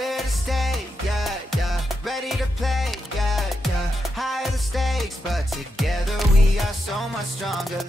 we're to stay, yeah, yeah. Ready to play, yeah, yeah. Higher the stakes, but together we are so much stronger.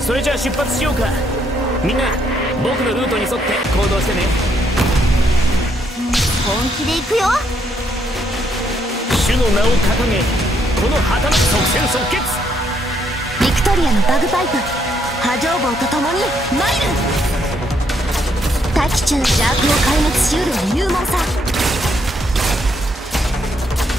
それじゃあ出発しようかみんな僕のルートに沿って行動してね本気で行くよ主の名を掲げこの旗の即戦即決ビクトリアのバグパイプ。波状棒と共に参る。大気中の邪悪を壊滅しうるは勇猛さ。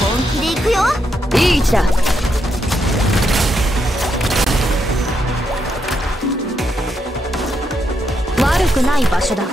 本気で行くよ。いい位置だ。悪くない場所だ。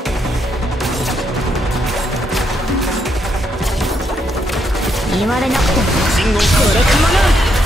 言われなくても。信号これかまな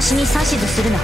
私に指図するな。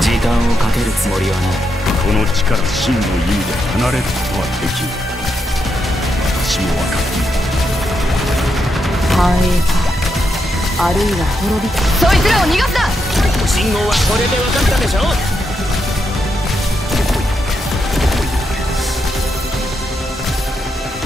時間をかけるつもりはない。この地から真の意味で離れることはできん。私も分かっている。繁栄か。あるいは滅びかそいつらを逃がすな！信号はこれで分かったでしょ？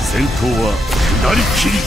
戦闘は下りきり。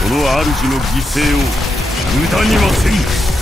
その主の犠牲を無駄にはせん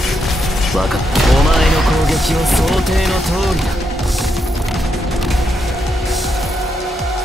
分かった。お前の攻撃を想定の通り。だ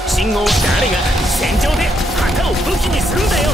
信号誰が戦場で旗を武器にするんだよ。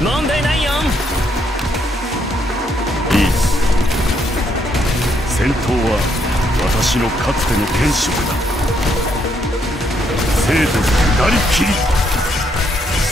問題ないよ。いい戦闘は私のかつての天職だ。生と下りきり。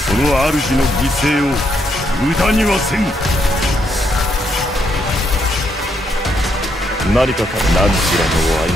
その主の犠牲を無駄にはせん。何かか何しらの愛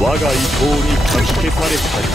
我が意向にかき消されたり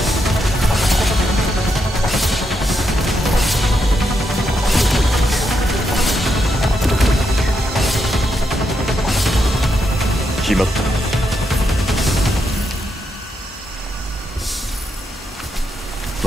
決まった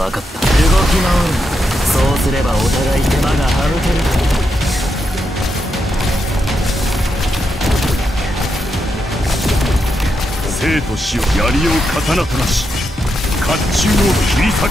分かった動き回るそうすればお互い手間が省ける生と死を槍を刀となし甲冑を切り裂く。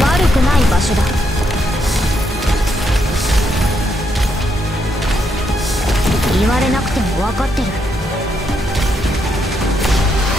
悪くない場所だ。言われなくても分かってる。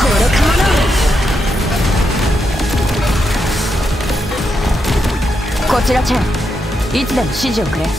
愚か者ちらチェン。いつでも指示をくれ。こ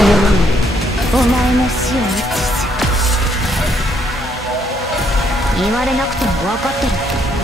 のままお前の死を一致す言われなくても分かってる。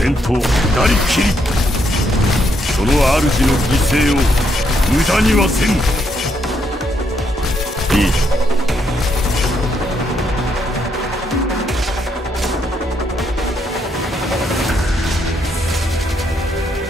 戦闘下りきり。その主の犠牲を無駄にはせん。いい。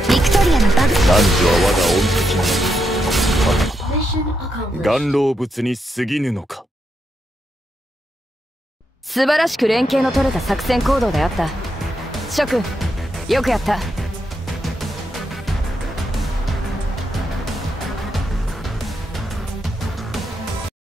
ビクトリアのバグ男女は我が恩敵なの岩老物に過ぎぬのか。素晴らしく連携の取れた作戦行動であった。諸君よくやった。